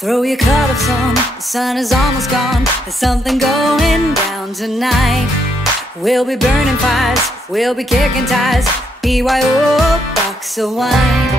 Throw your cut of some. the sun is almost gone. There's something going down tonight. We'll be burning fires, we'll be kicking tires. BYO box of wine.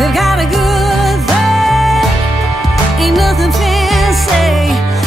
We've got a good thing. ain't nothing fancy.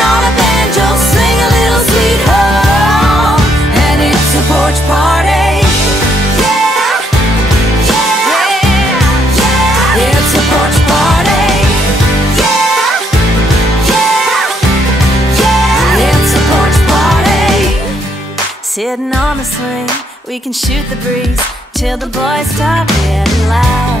Sitting on the swing, we can shoot the breeze till the boys stop getting loud.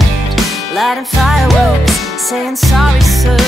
Lighting fireworks, saying sorry, sir.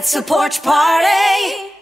It's a porch party.